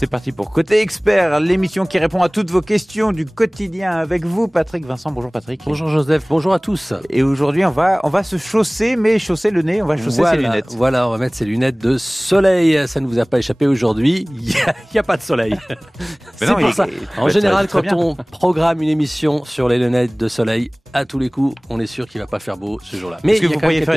C'est parti pour Côté Expert, l'émission qui répond à toutes vos questions du quotidien avec vous, Patrick Vincent. Bonjour Patrick. Bonjour Joseph, bonjour à tous. Et aujourd'hui, on va, on va se chausser, mais chausser le nez, on va chausser voilà, ses lunettes. Voilà, on va mettre ses lunettes de soleil. Ça ne vous a pas échappé aujourd'hui, il n'y a, pas de soleil. C'est pour il- ça. il- En général, quand bien. on programme une émission sur les lunettes de soleil, à tous les coups, on est sûr qu'il va pas faire beau ce jour-là. Mais Est-ce que vous pourriez faire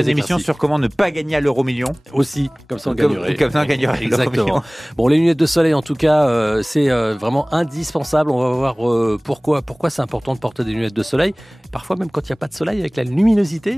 une émission sur comment ne pas gagner à l'euro million? Aussi, comme ça on Comme- gagnerait. comme ça, on gagnerait. Exactement. Bon, les lunettes de soleil, en tout cas, euh, c'est euh, vraiment indispensable. On va voir euh, pourquoi, pourquoi c'est important de porter des lunettes de soleil. Parfois, même quand il n'y a pas de soleil, avec la luminosité,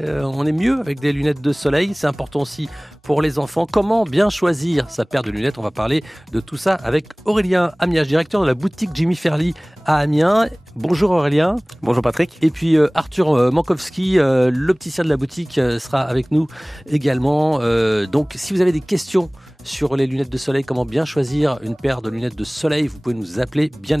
on est mieux avec des lunettes de soleil. C'est important aussi pour les enfants. Comment bien choisir sa paire de lunettes? On va parler de tout ça avec Aurélien Amiage, directeur de la boutique Jimmy Fairly à Amiens. Bonjour Aurélien. Bonjour Patrick. Et puis Arthur Mankowski, l'opticien de la boutique, sera avec nous également. Donc si vous avez des questions sur les lunettes de soleil, comment bien choisir une paire de lunettes de soleil, vous pouvez nous appeler, bien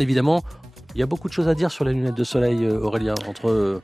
évidemment. Il y a beaucoup de choses à dire sur les lunettes de soleil, euh, Aurélien, entre euh,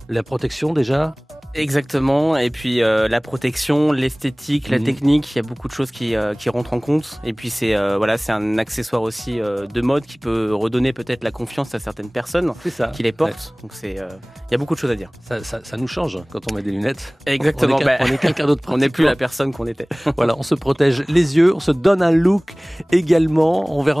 la protection déjà. Exactement. Et puis euh, la protection, l'esthétique, la Mhm. technique, il y a beaucoup de choses qui, euh, qui rentrent en compte. Et puis c'est euh, voilà, c'est un accessoire aussi de mode qui peut redonner peut-être la confiance à certaines personnes ça. qui les portent. Donc c'est, il y a beaucoup de choses à dire. Ça, ça- ça nous change quand on met des lunettes. Exactement. On est, Bah, quel- on est quelqu'un d'autre. on n'est plus la personne qu'on était. Voilà, on se protège les yeux, on se donne un look également. On verra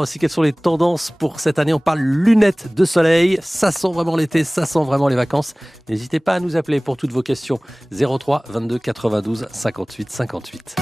aussi quelles sont les tendances pour cette année. On parle lunettes de soleil. Ça sent vraiment l'été, ça sent vraiment les vacances. N'hésitez pas à nous appeler pour toutes vos questions. 03 22 92 58 58.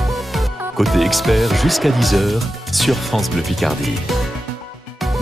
Côté expert jusqu'à 10h sur France Bleu Picardie.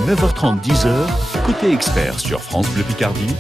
9h30, 10h, côté expert sur France Bleu Picardie,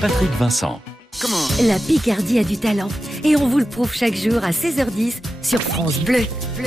Patrick Vincent. La Picardie a du talent et on vous le prouve chaque jour à 16h10 sur France Bleu.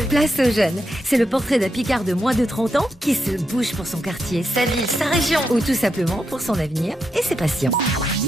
Place aux jeunes, c'est le portrait d'un Picard de moins de 30 ans qui se bouge pour son quartier, sa ville, sa région ou tout simplement pour son avenir et ses passions.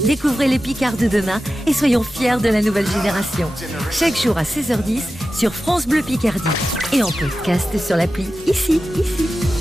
Découvrez les Picards de demain et soyons fiers de la nouvelle génération. Chaque jour à 16h10 sur France Bleu Picardie et en podcast sur l'appli ici, ici.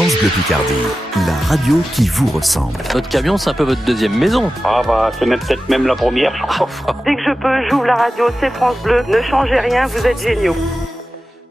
France Bleu Picardie, la radio qui vous ressemble. Votre camion, c'est un peu votre deuxième maison. Ah bah c'est même peut-être même la première, je crois. Dès que je peux, j'ouvre la radio, c'est France Bleu. Ne changez rien, vous êtes géniaux.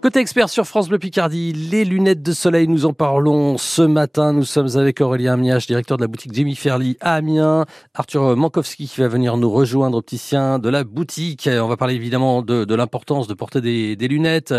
Côté expert sur France Bleu Picardie, les lunettes de soleil, nous en parlons ce matin. Nous sommes avec Aurélien Amiach, directeur de la boutique Jimmy Fairly à Amiens. Arthur Mankowski qui va venir nous rejoindre, opticien de la boutique. On va parler évidemment de, de l'importance de porter des, des lunettes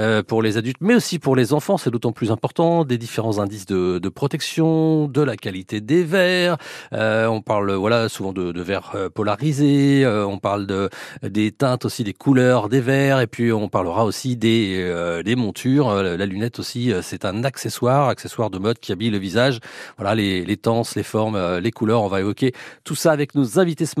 euh, pour les adultes, mais aussi pour les enfants. C'est d'autant plus important. Des différents indices de, de protection, de la qualité des verres. Euh, on parle voilà souvent de, de verres euh, polarisés. Euh, on parle de des teintes aussi, des couleurs des verres. Et puis on parlera aussi des euh, des montures. La lunette aussi, c'est un accessoire, accessoire de mode qui habille le visage. Voilà les, les tenses, les formes, les couleurs. On va évoquer tout ça avec nos invités ce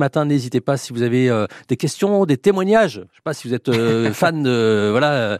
matin. N'hésitez pas si vous avez euh, des questions, des témoignages. Je sais pas si vous êtes euh, fan de voilà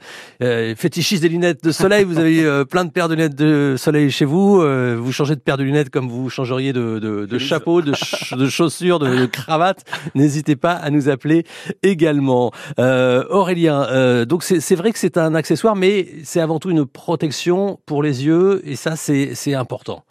euh, fétichiste des lunettes de soleil. Vous avez euh, plein de paires de lunettes de soleil chez vous. Euh, vous changez de paire de lunettes comme vous changeriez de, de, de chapeau, de, ch- de chaussures, de, de cravate. N'hésitez pas à nous appeler également. Euh, Aurélien, euh, donc c'est vrai que c'est un accessoire, mais c'est avant tout une protection pour les yeux, et ça c'est important.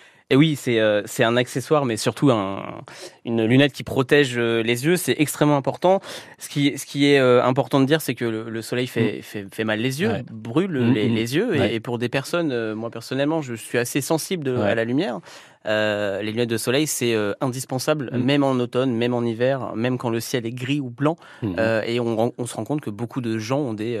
Et oui, c'est euh, c'est un accessoire, mais surtout un, une lunette qui protège euh, les yeux, c'est extrêmement important. Ce qui, ce qui est euh, important de dire, c'est que le, le soleil fait, fait, fait mal les yeux, Ouais. brûle Mm, les, mm. les yeux. Et, Ouais. et pour des personnes, euh, moi personnellement, je suis assez sensible de- Ouais. à la lumière. Euh, les lunettes de soleil, c'est euh, indispensable, Mm. même en automne, même en hiver, même quand le ciel est gris ou blanc. Mhm. Euh, et on, se rend compte que beaucoup de gens ont des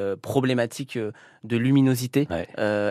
problématiques de luminosité Ouais.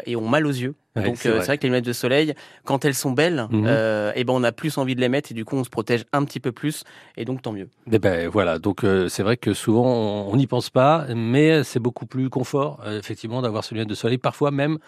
et ont mal aux yeux. Ouais, Donc c'est vrai. que les lunettes de soleil, quand elles sont belles, euh, eh ben on a plus envie de les mettre et du coup on se protège un petit peu plus et donc tant mieux. Eh ben voilà, donc euh, c'est vrai que souvent on n'y pense pas, mais c'est beaucoup plus confort euh, effectivement d'avoir ce lunette de soleil. Parfois même,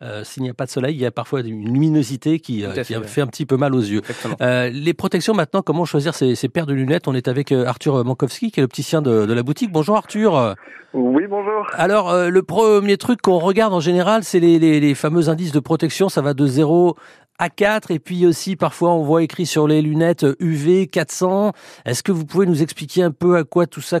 s'il n'y a pas de soleil, il y a parfois une luminosité qui, Tout à qui fait, ouais. fait un petit peu peu mal aux yeux. Euh, les protections maintenant, comment choisir ces, ces paires de lunettes? On est avec euh, Arthur Mankowski, qui est l'opticien de, de la boutique. Bonjour Arthur. Oui, bonjour. Alors, euh, le premier truc qu'on regarde en général, c'est les, les, les fameux indices de protection. Ça va de 0 à 4 et puis aussi parfois on voit écrit sur les lunettes UV 400. Est-ce que vous pouvez nous expliquer un peu à quoi tout ça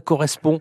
correspond?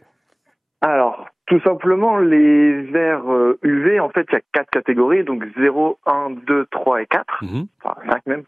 Alors, tout simplement, les verres euh, UV, en fait, il y a quatre catégories, donc 0, 1, 2, 3 et 4, Mhm. enfin 5 même.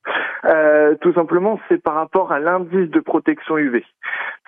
Euh, tout simplement, c'est par rapport à l'indice de protection UV.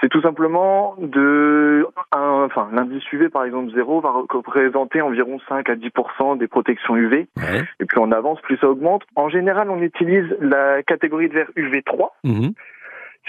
C'est tout simplement de... un- enfin, l'indice UV, par exemple, 0 va représenter environ 5 à 10% des protections UV. Ouais. Et plus on avance, plus ça augmente. En général, on utilise la catégorie de verre UV3. Mhm.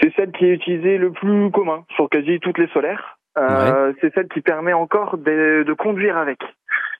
C'est celle qui est utilisée le plus commun sur quasi toutes les solaires. Euh, C'est celle qui permet encore de, de conduire avec.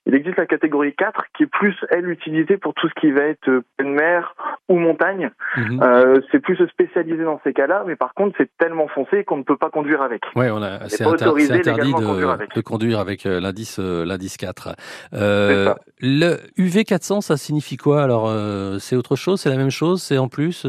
Il existe la catégorie 4 qui est plus, elle, utilisée pour tout ce qui va être euh, pleine mer ou montagne. Mhm. Euh, c'est plus spécialisé dans ces cas-là, mais par contre, c'est tellement foncé qu'on ne peut pas conduire avec. A, c'est inter- interdit à conduire de, avec. de conduire avec euh, l'indice euh, l'indice 4. Euh, le UV 400, ça signifie quoi? Alors, euh, c'est autre chose? C'est la même chose? C'est en plus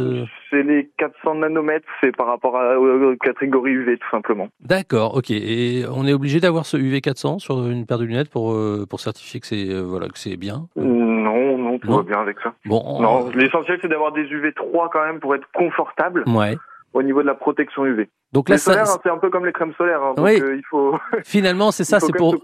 C'est les 400 nanomètres, c'est par rapport à, aux catégories UV, tout simplement. D'accord, ok. Et on est obligé d'avoir ce UV 400 sur une paire de lunettes pour pour certifier que c'est euh, voilà que c'est bien. Non, non, tout Non. va bien avec ça. Bon, on- Non, l'essentiel, c'est d'avoir des UV3 quand même pour être confortable ouais. au niveau de la protection UV. Donc là, les ça, solaires, c'est un peu comme les crèmes solaires. hein, donc Oui. euh, il faut, finalement, c'est ça, c'est pour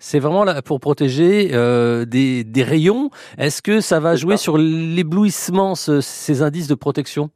c'est vraiment là pour protéger euh, des des rayons. Est-ce que ça va jouer ça. sur l'éblouissement ce- ces indices de protection?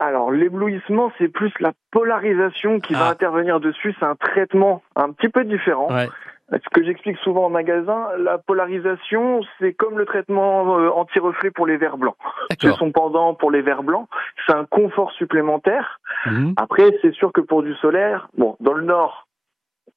Alors, l'éblouissement, c'est plus la polarisation qui va Ah. intervenir dessus. C'est un traitement un petit peu différent. Ouais. Ce que j'explique souvent en magasin, la polarisation, c'est comme le traitement euh, anti-reflet pour les verres blancs. C'est son pendant pour les verres blancs. C'est un confort supplémentaire. Mhm. Après, c'est sûr que pour du solaire, bon, dans le nord,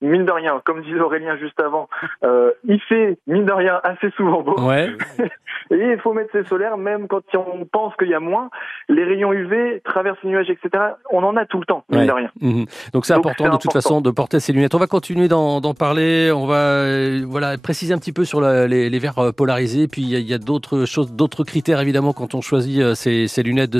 mine de rien, comme disait Aurélien juste avant, euh, il fait, mine de rien, assez souvent beau. Ouais. Et il faut mettre ses solaires, même quand on pense qu'il y a moins. Les rayons UV traversent les nuages, etc. On en a tout le temps, mine Ouais. de rien. Mhm. Donc c'est important de toute façon de porter ces lunettes. On va continuer d'en parler. On va euh, voilà préciser un petit peu sur la- les, les verres euh, polarisés. Puis il y a, d'autres choses, d'autres critères évidemment quand on choisit ces, ces lunettes de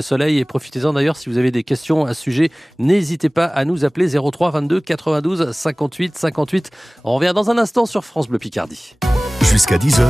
soleil. Et profitez-en d'ailleurs si vous avez des questions à ce sujet. N'hésitez pas à nous appeler 03 22 92 58 58. On revient dans un instant sur France Bleu Picardie. Jusqu'à 10h,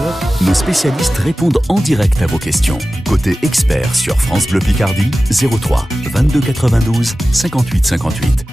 nos spécialistes répondent en direct à vos questions. Côté expert sur France Bleu Picardie, 03 22 92 58 58.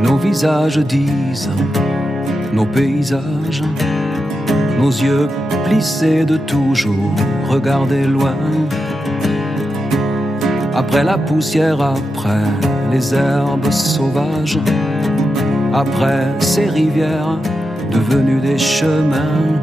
Nos visages disent, nos paysages, nos yeux plissés de toujours regarder loin. Après la poussière, après les herbes sauvages, après ces rivières devenues des chemins.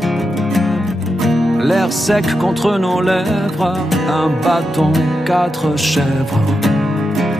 L'air sec contre nos lèvres, un bâton, quatre chèvres,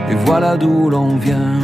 et voilà d'où l'on vient.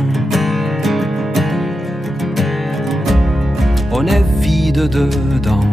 On est vide dedans,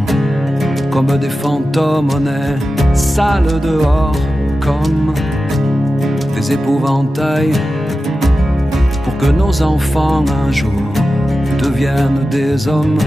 comme des fantômes, on est sale dehors, comme des épouvantails, pour que nos enfants un jour deviennent des hommes.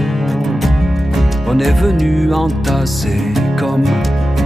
On est venu entasser comme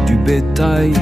du bétail.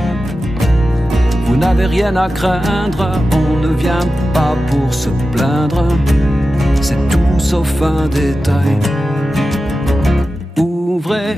Vous n'avez rien à craindre, on ne vient pas pour se plaindre, c'est tout sauf un détail. Ouvrez,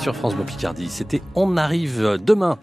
Sur France Picardie. C'était On arrive demain.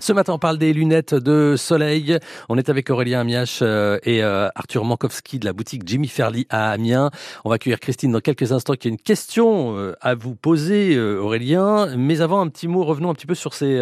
Ce matin, on parle des lunettes de soleil. On est avec Aurélien Amiache euh, et euh, Arthur Mankowski de la boutique Jimmy Fairly à Amiens. On va accueillir Christine dans quelques instants qui a une question euh, à vous poser, Aurélien. Mais avant, un petit mot, revenons un petit peu sur ces,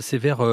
ces verres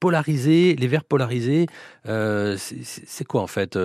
polarisés. Les verres polarisés, c'est quoi en fait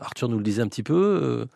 Arthur nous le disait un petit peu.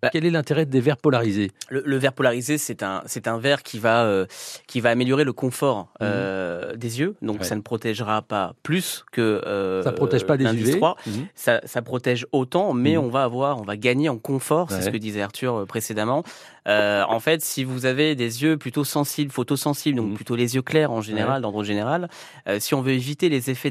Bah, Quel est l'intérêt des verres polarisés le, le, verre polarisé, c'est un, c'est un verre qui va, euh, qui va améliorer le confort mmh. euh, des yeux. Donc, ouais. ça ne protégera pas plus que euh, ça protège pas des UV. Mmh. Ça, ça, protège autant, mais mmh. on va avoir, on va gagner en confort. C'est ouais. ce que disait Arthur euh, précédemment. En fait, si vous avez des yeux plutôt sensibles, photosensibles, donc mmh. plutôt les yeux clairs en général, ouais. d'ordre général, si on veut éviter les effets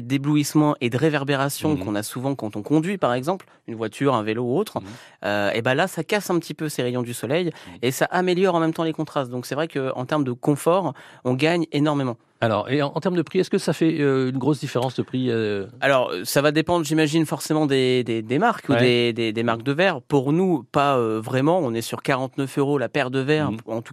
d'éblouissement et de réverbération qu'on a souvent quand on conduit, par exemple, une voiture, un vélo ou autre, et ben là, ça casse un petit peu ces rayons du soleil et ça améliore en même temps les contrastes. Donc c'est vrai qu'en termes de confort, on gagne énormément. Alors, et en, en, termes de prix, est-ce que ça fait euh, une grosse différence de prix euh... Alors, ça va dépendre, j'imagine, forcément des, des, des marques ouais. ou des, des, des, marques de verre. Pour nous, pas euh, vraiment. On est sur 49 euros la paire de verres, mmh. en tout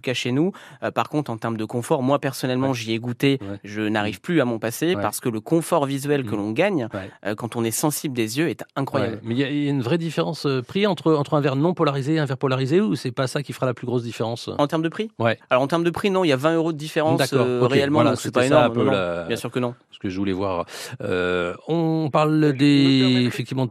cas chez nous. Par contre, en termes de confort, moi personnellement, ouais. j'y ai goûté. Ouais. Je n'arrive plus à m'en passer parce que le confort visuel mmh. que l'on gagne quand on est sensible des yeux est incroyable. Mais il y, y, a une vraie différence prix entre, entre un verre non polarisé et un verre polarisé ou c'est pas ça qui fera la plus grosse différence? En termes de prix? Ouais. Alors, en termes de prix, non, il y a 20 euros de différence réellement. Voilà, c'est pas énorme. Un peu non, la Bien sûr que non. Ce que je voulais voir. Euh, on parle des effectivement de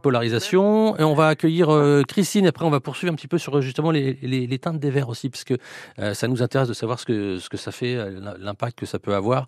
polarisation et on va accueillir euh, Christine. Après, on va poursuivre un petit peu sur justement les, les, les teintes des verres aussi, parce que euh, ça nous intéresse de savoir ce que ce que ça fait, l'impact que ça peut avoir.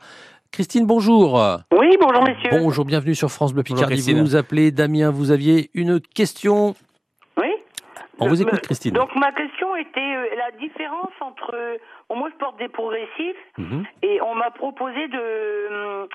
Christine, bonjour. Oui, bonjour messieurs. Bonjour, bienvenue sur France Bleu Picardie. Bonjour, vous nous appelez Damien, vous aviez une question. On vous écoute, Christine. Donc ma question était euh, la différence entre. Bon, moi, je porte des progressifs mm -hmm. et on m'a proposé de.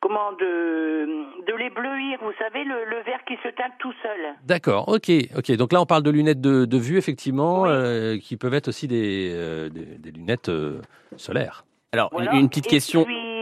Comment de, de les bleuir, vous savez, le, le verre qui se teinte tout seul. D'accord, ok, ok. Donc là, on parle de lunettes de, de vue, effectivement, oui. euh, qui peuvent être aussi des, euh, des, des lunettes euh, solaires. Alors, voilà. une petite question. Puis,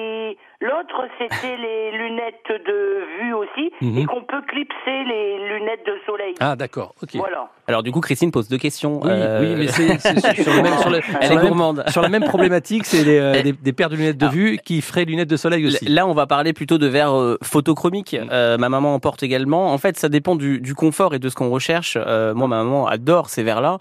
L'autre, c'était les lunettes de vue aussi, mm -hmm. et qu'on peut clipser les lunettes de soleil. Ah, d'accord, ok. Voilà. Alors, du coup, Christine pose deux questions. Oui, euh... oui mais c'est sur, le même, sur, le, sur, la même, sur la même problématique, c'est euh, des, des, paires de lunettes de Alors, vue qui feraient lunettes de soleil aussi. Là, on va parler plutôt de verres euh, photochromiques. Mm. ma maman en porte également. En fait, ça dépend du, du confort et de ce qu'on recherche. Euh, moi, ma maman adore ces verres-là.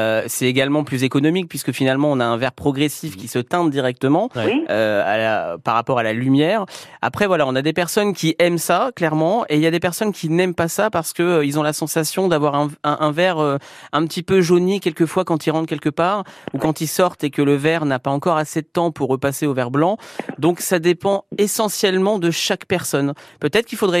c'est également plus économique puisque finalement, on a un verre progressif qui se teinte directement oui. à la, par rapport à la lumière. Après, voilà, on a des personnes qui aiment ça, clairement, et il y a des personnes qui n'aiment pas ça parce que euh, ils ont la sensation d'avoir un, un, un, verre euh, un petit peu jauni quelquefois quand ils rentrent quelque part ou quand ils sortent et que le verre n'a pas encore assez de temps pour repasser au verre blanc. Donc, ça dépend essentiellement de chaque personne. Peut-être qu'il faudrait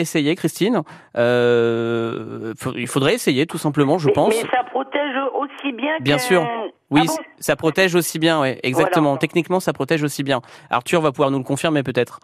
essayer, Christine. Euh, il faudrait essayer, tout simplement, je mais, pense. Mais ça protège aussi bien. Bien sûr. Oui, ah bon ça protège aussi bien, oui, exactement. Voilà. Techniquement, ça protège aussi bien. Arthur va pouvoir nous le confirmer peut-être.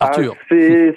Arthur. Ah,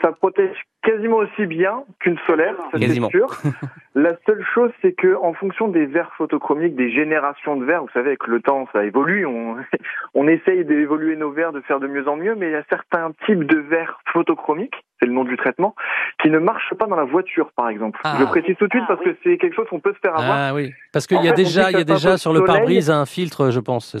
ça protège quasiment aussi bien qu'une solaire, ça c'est sûr. La seule chose, c'est que en fonction des verres photochromiques, des générations de verres, vous savez, avec le temps, ça évolue. On, on essaye d'évoluer nos verres, de faire de mieux en mieux, mais il y a certains types de verres photochromiques, c'est le nom du traitement, qui ne marchent pas dans la voiture, par exemple. Je le précise tout de suite parce que c'est quelque chose qu'on peut se faire avoir. Ah oui, parce qu'il y a déjà, il y a déjà sur le pare-brise un filtre, je pense, c'est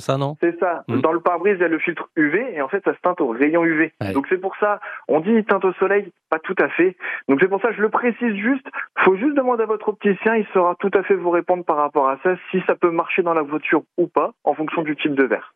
ça, non? C'est ça. Mm. Dans le pare-brise, il y a le filtre UV et en fait, ça se teinte au rayon UV. Donc c'est pour ça, on dit teinte au soleil, pas tout à fait. Donc c'est pour ça, je le précise juste. Faut juste demander à votre opticien, il saura tout à fait vous répondre par rapport à ça, si ça peut marcher dans la voiture ou pas, en fonction du type de verre.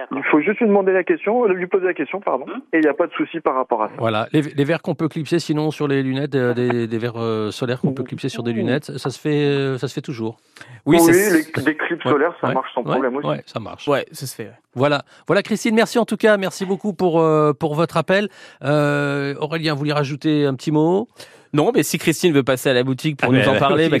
Il faut juste lui demander la question, lui poser la question, pardon, hum. et il n'y a pas de souci par rapport à ça. Voilà, les, verres qu'on peut clipser sinon sur les lunettes, euh, des, verres euh, solaires qu'on peut clipser sur des lunettes, ça se fait, euh, ça se fait toujours. Oui, oui les, des clips solaires, ça marche sans problème aussi. Ouais, ça marche. Ouais, ça se fait. Voilà, voilà Christine, merci en tout cas, merci beaucoup pour pour votre appel. Aurélien, vous voulez rajouter un petit mot? Non, mais si Christine veut passer à la boutique pour nous en parler, bah,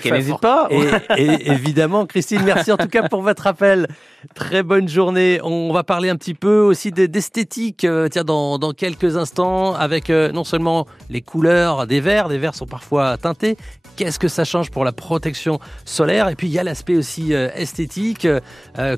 qu'elle n'hésite pas. Et, évidemment, Christine, merci en tout cas pour votre appel. Très bonne journée. On va parler un petit peu aussi d'esthétique, euh, tiens, dans, dans, quelques instants, avec euh, non seulement les couleurs des verres, des verres sont parfois teintés. Qu'est-ce que ça change pour la protection solaire? Et puis il y a l'aspect aussi euh, esthétique,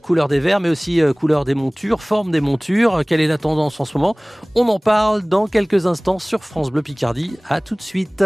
couleur des verres, mais aussi couleur des montures, forme des montures. Quelle est la tendance en ce moment? On en parle dans quelques instants sur France Bleu Picardie. À tout de suite.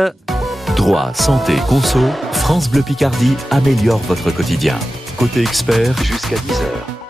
Droit, santé, conso, France Bleu Picardie améliore votre quotidien. Côté expert, jusqu'à 10h.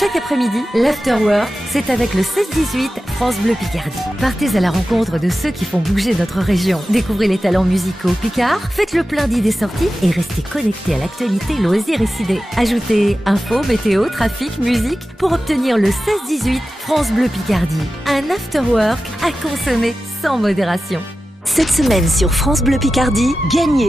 Chaque après-midi, l'Afterwork, c'est avec le 16-18 France Bleu Picardie. Partez à la rencontre de ceux qui font bouger notre région. Découvrez les talents musicaux Picard, faites le plein d'idées sorties et restez connectés à l'actualité loisirs et cidés. Ajoutez info, météo, trafic, musique pour obtenir le 16-18 France Bleu Picardie. Un Afterwork à consommer sans modération. Cette semaine sur France Bleu Picardie, gagnez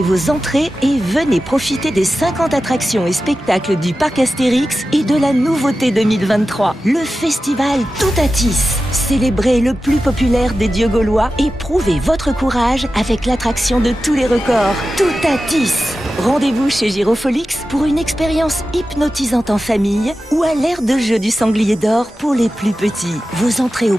vos entrées et venez profiter des 50 attractions et spectacles du parc Astérix et de la nouveauté 2023, le festival Toutatis. Célébrez le plus populaire des dieux gaulois et prouvez votre courage avec l'attraction de tous les records, Toutatis. Rendez-vous chez Girofolix pour une expérience hypnotisante en famille ou à l'ère de jeu du sanglier d'or pour les plus petits. Vos entrées au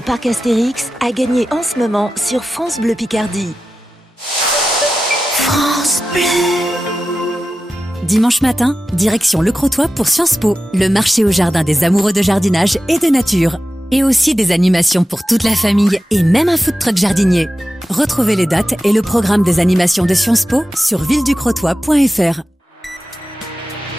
parc Astérix à gagner en ce moment sur France Bleu Picardie. France Bleu. Dimanche matin, direction Le Crotoy pour Sciences Po, le marché au jardin des amoureux de jardinage et de nature. Et aussi des animations pour toute la famille et même un food truck jardinier. Retrouvez les dates et le programme des animations de Sciences Po sur villeducrotoy.fr.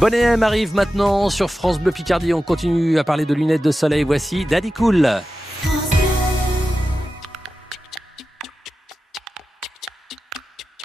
Bonnet M arrive maintenant sur France Bleu Picardie. On continue à parler de lunettes de soleil. Voici Daddy Cool.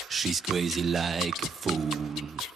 She's crazy like a fool.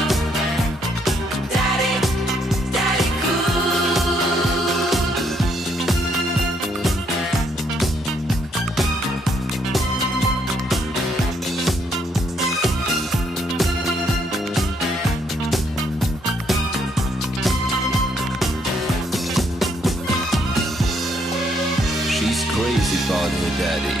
Daddy.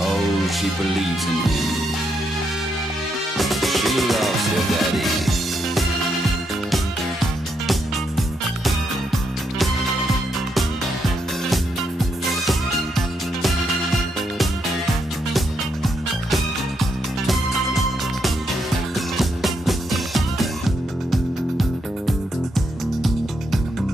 Oh, she believes in him. She loves her daddy.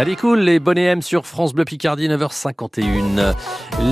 Salut cool, les bonnets M sur France Bleu Picardie, 9h51.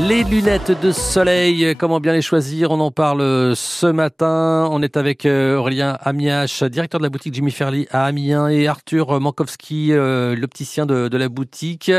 Les lunettes de soleil, comment bien les choisir? On en parle ce matin. On est avec euh, Aurélien Amiache, directeur de la boutique Jimmy Ferly à Amiens, et Arthur Mankowski, euh, l'opticien de, de, la boutique.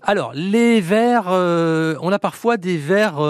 Alors, les verres, euh, on a parfois des verres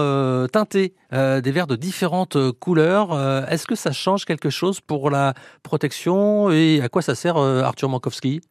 teintés, des verres de différentes couleurs. Est-ce que ça change quelque chose pour la protection? Et à quoi ça sert, Arthur Mankowski?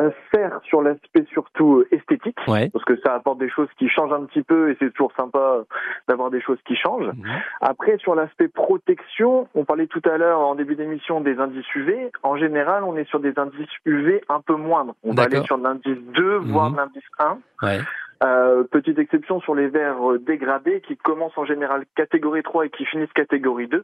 Ça sert sur l'aspect surtout esthétique, parce que ça apporte des choses qui changent un petit peu et c'est toujours sympa d'avoir des choses qui changent. Mhm. Après, sur l'aspect protection, on parlait tout à l'heure en début d'émission des indices UV. En général, on est sur des indices UV un peu moindres. On va aller sur l'indice 2, voire mhm. l'indice 1. Ouais. Euh, petite exception sur les verres euh, dégradés qui commencent en général catégorie 3 et qui finissent catégorie 2.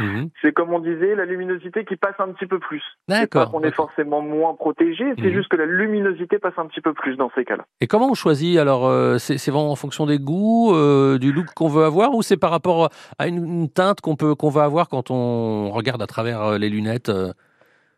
Mhm. C'est comme on disait, la luminosité qui passe un petit peu plus. D'accord. On est forcément moins protégé, c'est mhm. juste que la luminosité passe un petit peu plus dans ces cas-là. Et comment on choisit Alors, euh, c'est vraiment en fonction des goûts, du look qu'on veut avoir, ou c'est par rapport à une, teinte qu'on peut qu'on va avoir quand on regarde à travers les lunettes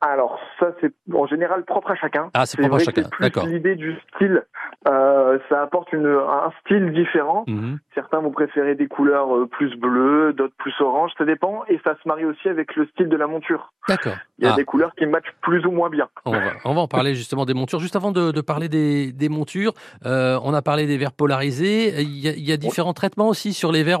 alors ça c'est en général propre à chacun. Ah c'est propre à chacun. D'accord. L'idée du style, euh, ça apporte une, un style différent. Mhm. Certains vont préférer des couleurs euh, plus bleues, d'autres plus orange, ça dépend et ça se marie aussi avec le style de la monture. D'accord. Il y a ah. des couleurs qui matchent plus ou moins bien. On va, on va en parler justement des montures. Juste avant de, de parler des, des montures, euh, on a parlé des verres polarisés. Il y a, il y a différents traitements aussi sur les verres.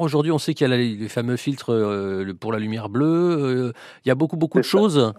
Aujourd'hui, on sait qu'il y a les, fameux filtres euh, pour la lumière bleue. il y a beaucoup beaucoup de choses.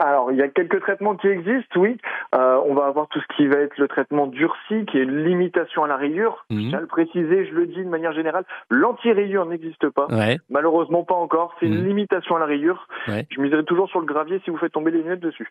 Alors, il y a quelques traitements qui existent, oui. Euh, on va avoir tout ce qui va être le traitement durci, qui est limitation à la rayure. Je mhm. tiens à le préciser, je le dis de manière générale, l'anti-rayure n'existe pas. Malheureusement, pas encore. C'est une mhm. limitation à la rayure. Je miserai toujours sur le gravier si vous faites tomber les lunettes dessus.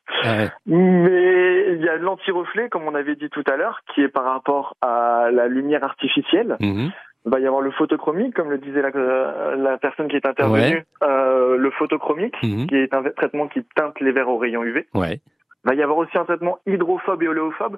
Mais il y a l'anti-reflet, comme on avait dit tout à l'heure, qui est par rapport à la lumière artificielle. Mhm. Il va y avoir le photochromique, comme le disait la, la personne qui est intervenue, euh, le photochromique, mhm. qui est un traitement qui teinte les verres aux rayons UV. Ouais. Il va y avoir aussi un traitement hydrophobe et oléophobe.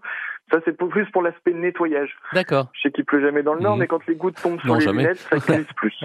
Ça, c'est plus pour l'aspect nettoyage. D'accord. Je sais qu'il pleut jamais dans le nord, mhm. mais quand les gouttes tombent sur les lunettes, ça glisse plus.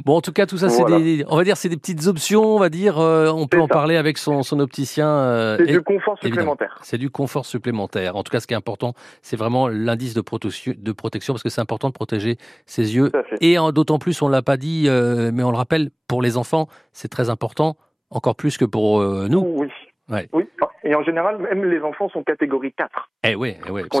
bon, en tout cas, tout ça, c'est des, on va dire, c'est des petites options. On va dire, euh, on peut en parler avec son, son opticien. Euh, c'est du confort supplémentaire. C'est du confort supplémentaire. En tout cas, ce qui est important, c'est vraiment l'indice de, protection, de protection, parce que c'est important de protéger ses yeux. Et d'autant plus, on l'a pas dit, euh, mais on le rappelle, pour les enfants, c'est très important, encore plus que pour nous. Oui. Oui, et en général, même les enfants sont catégorie 4. Eh oui, eh oui. Qu'on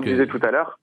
disait tout à l'heure.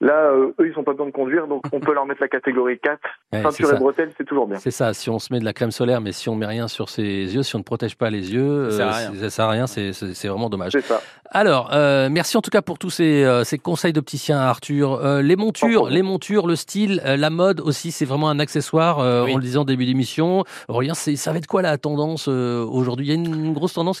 Là, euh, eux, ils sont pas besoin de conduire, donc on peut leur mettre la catégorie 4. Ceinture et bretelles, c'est toujours bien. C'est ça, si on se met de la crème solaire, mais si on met rien sur ses yeux, si on ne protège pas les yeux, ça, euh, sert à rien, c'est vraiment dommage. C'est ça. Alors, euh, merci en tout cas pour tous ces, euh, ces conseils d'opticien, Arthur. Euh, les montures, les montures, le style, euh, la mode aussi, c'est vraiment un accessoire. On le disait en début d'émission. Rien, ça va être quoi la tendance aujourd'hui? Il y a une, grosse tendance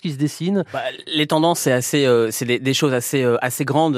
qui se dessine? Bah, les tendances, c'est assez, c'est des, des, choses assez, assez grandes.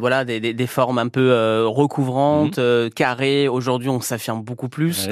Voilà, des, des, des, formes un peu recouvrantes, mhm. carrées. Aujourd'hui, on s'affirme beaucoup plus.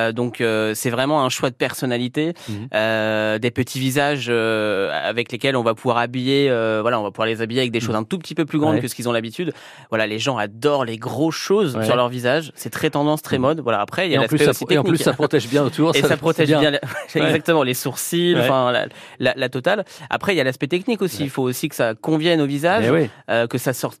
donc, c'est vraiment un choix de personnalité, mhm. des petits visages avec lesquels on va pouvoir habiller voilà, on va pouvoir les habiller avec des choses un tout petit peu plus grandes que ce qu'ils ont l'habitude. Voilà, les gens adorent les grosses choses sur leur visage. C'est très tendance, très mode. Voilà. Après, il y a l'aspect aussi Et en plus, ça protège bien autour. et ça, protège bien, exactement les sourcils, enfin la, la, totale. Après, il y a l'aspect technique aussi. Il faut aussi que ça convienne au visage, euh, que ça sorte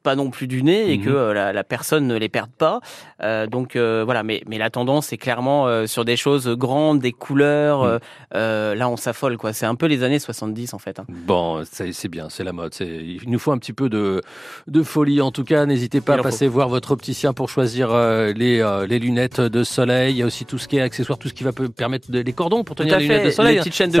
pas non plus du nez et mhm. que euh, la, personne ne les perde pas. Euh, donc voilà, mais, mais la tendance est clairement sur des choses grandes, des couleurs. Mm. là, on s'affole, quoi. C'est un peu les années 70, en fait. Hein. Bon, c'est bien, c'est la mode. Il nous faut un petit peu de, de folie. En tout cas, n'hésitez pas à passer voir votre opticien pour choisir les, les lunettes de soleil. Il y a aussi tout ce qui est accessoire, tout ce qui va permettre de, les cordons pour tenir les lunettes de soleil. Les petites chaînes de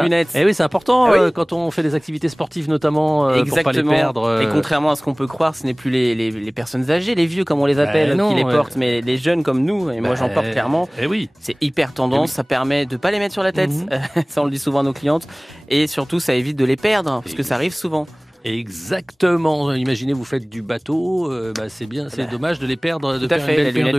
lunettes. Et eh oui, c'est important ah quand on fait des activités sportives notamment Exactement. pour pas les perdre. Et contrairement à ce qu'on peut croire, ce n'est plus les, les, les, personnes âgées, les vieux comme on les appelle, ben qui les portent, mais les jeunes comme nous. Et moi, j'en porte ben, clairement. Et eh oui. C'est hyper tendance. Ça permet de pas les mettre sur la tête. Mhm. ça, on le dit souvent à nos clientes. Et surtout, ça évite de les perdre, parce que ça arrive souvent. Exactement. Imaginez, vous faites du bateau, euh, bah, c'est bien, c'est dommage de les perdre, de perdre une belle de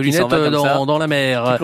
lunettes dans, dans, la mer.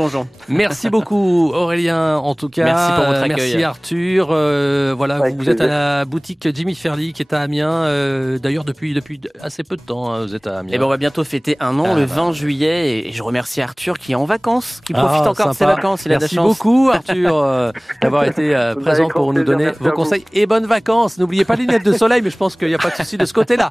Merci beaucoup Aurélien, en tout cas. Merci pour votre accueil. Merci Arthur. Euh, voilà, vous, êtes à la boutique Jimmy Ferly qui est à Amiens. Euh, d'ailleurs depuis depuis assez peu de temps, hein, vous êtes à Amiens. Et eh ben on va bientôt fêter un an, ah, le 20 bah. juillet, et je remercie Arthur qui est en vacances, qui profite ah, encore de ses vacances. Il a Merci beaucoup Arthur d'avoir été présent pour nous donner vos conseils et bonnes vacances. N'oubliez pas les lunettes de soleil, mais je pense que n'y a pas de souci de ce côté-là.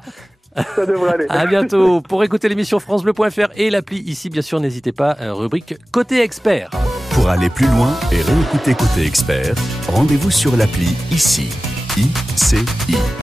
Ça devrait aller. À bientôt. Pour écouter l'émission FranceBleu.fr et l'appli ici, bien sûr, n'hésitez pas, euh, rubrique Côté Expert. Pour aller plus loin et réécouter Côté Expert, rendez-vous sur l'appli ici. ICI.